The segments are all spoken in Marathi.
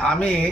आम्ही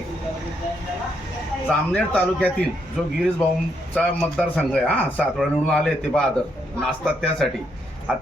जामनेर तालुक्यातील जो गिरीश भाऊंचा मतदारसंघ आहे हा सातवडा निवडून आले ते बहादर नाचतात त्यासाठी.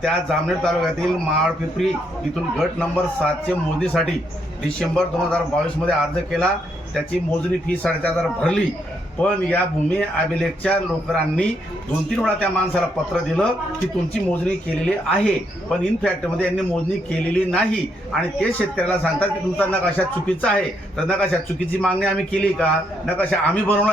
त्या जामनेर तालुक्यातील माळपिपरी इथून गट नंबर सातचे मोजणीसाठी डिसेंबर दोन हजार बावीसमध्ये अर्ज केला. त्याची मोजणी फी साडेचार हजार भरली. पण या भूमी अभिलेखच्या लोकांनी दोन तीन वेळा त्या माणसाला पत्र दिलं की तुमची मोजणी केलेली आहे. पण इन फॅक्टमध्ये यांनी मोजणी केलेली नाही. आणि ते शेतकऱ्याला सांगतात की तुमचा नकाशा चुकीचा आहे. तर नकाशा चुकीची मागणी आम्ही केली का? नकाशा आम्ही बनवला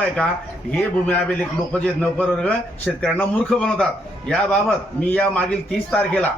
आहे का? हे भूमी अभिलेख लोक जे नोकर वर्ग शेतकऱ्यांना मूर्ख बनवतात. याबाबत मी या मागील तीस तारखेला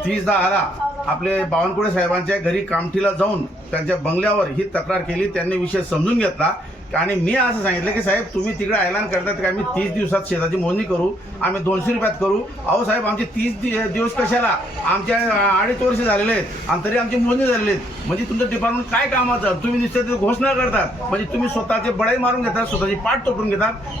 तीस दहाला आपले बावनकुळे साहेबांच्या घरी कामठीला जाऊन त्यांच्या बंगल्यावर ही तक्रार केली. त्यांनी विषय समजून घेतला. आणि मी असं सांगितलं की साहेब तुम्ही तिकडे ऐलान करतात की आम्ही तीस दिवसात शेताची मोजणी करू आम्ही दोनशे रुपयात करू. अहो साहेब आमचे तीस दि- दिवस कशाला? आमच्या अडीच वर्ष झालेले आहेत आणि तरी आमची मोजणी झालेली आहेत. म्हणजे तुमचं डिपार्टमेंट काय कामाचं? तुम्ही निश्चित घोषणा करतात. म्हणजे तुम्ही स्वतःचे बडाई मारून घेतात स्वतःची पाठ तोडून घेतात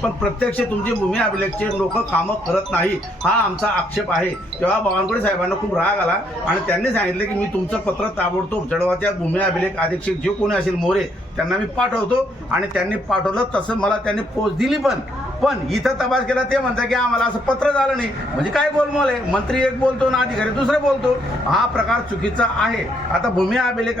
पण प्रत्यक्ष तुमचे भूमी अभिलेखचे लोक कामं करत नाही. हा आमचा आक्षेप आहे. तेव्हा बावनकुळे साहेबांना खूप राग आला आणि त्यांनी सांगितले की मी तुमचं पत्र ताबडतोब जळगावच्या भूमी अभिलेख अधीक्षक जे कोणी असेल मोरे त्यांना मी पाठवतो आणि त्यांनी पाठवलं तसं मला त्यांनी पोच दिली पण. पण इथं तपास केला ते म्हणतात की आम्हाला असं पत्र झालं नाही. म्हणजे काय बोलमोल आहे? मंत्री एक बोलतो ना अधिकारी दुसरे बोलतो. हा प्रकार चुकीचा आहे. आता भूमी अभिलेख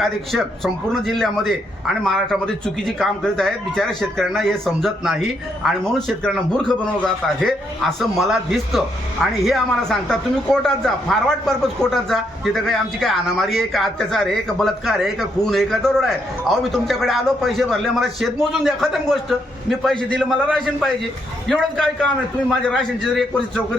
अधीक्षक संपूर्ण जिल्ह्यामध्ये आणि महाराष्ट्रामध्ये चुकीची काम करीत आहेत. बिचाऱ्या शेतकऱ्यांना हे समजत नाही आणि म्हणून शेतकऱ्यांना मूर्ख बनवलं जात आहे असं मला दिसतं. आणि हे आम्हाला सांगतात तुम्ही कोर्टात जा फॉरवर्ड पर्पज कोर्टात जा. तिथं काही आमची काय अनामारी आहे का अत्याचार आहे का बलात्कार आहे का खून आहे का दरोड आहे. अहो मी तुमच्याकडे आलो पैसे भरले मला शेत मोजून द्या खतम गोष्ट. मी पैसे दिले मला राशन पाहिजे. एवढंच काय काम आहे. तुम्ही माझ्या राशनची जर एक वर्ष चौकशी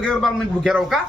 केलं तर मी भुक्या राहू का?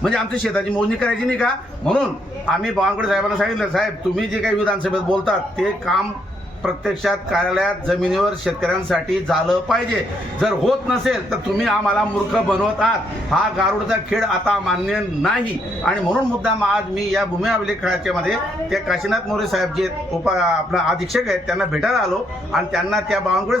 म्हणजे आमच्या शेताची मोजणी करायची नाही का? म्हणून आम्ही बावनकुळे साहेबांना सांगितलं साहेब तुम्ही जे काही विधानसभेत बोलतात ते काम प्रत्यक्षात कार्यालयात जमिनीवर शेतकऱ्यांसाठी झालं पाहिजे. जर होत नसेल तर तुम्ही आम्हाला मूर्ख बनवत आहात. हा गारुडचा खेळ आता मान्य नाही. आणि म्हणून मुद्दाम आज मी या भूमी अभिलेखाच्या मध्ये ते काशीनाथ मोरे साहेब जे उपा आपला अधीक्षक आहेत त्यांना भेटायला आलो. आणि त्यांना त्या बावनकुळे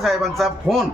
साहेबांचा फोन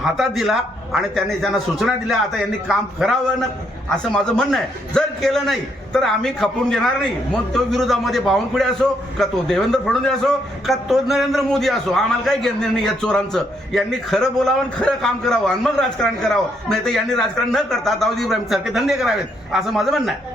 हातात दिला आणि त्यांनी त्यांना सूचना दिल्या आता यांनी काम करावं ना? असं माझं म्हणणं आहे. जर केलं नाही तर आम्ही खपून घेणार नाही. मग तो विरोधामध्ये बावनकुळे असो का तो देवेंद्र फडणवीस असो का तो नरेंद्र मोदी असो आम्हाला काय घेणं नाही या चोरांचं. यांनी खरं बोलावं आणि खरं काम करावं आणि मग राजकारण करावं. नाही तर यांनी राजकारण न करता दाऊद इब्राहिम सारखे धंदे करावेत. असं माझं म्हणणं आहे.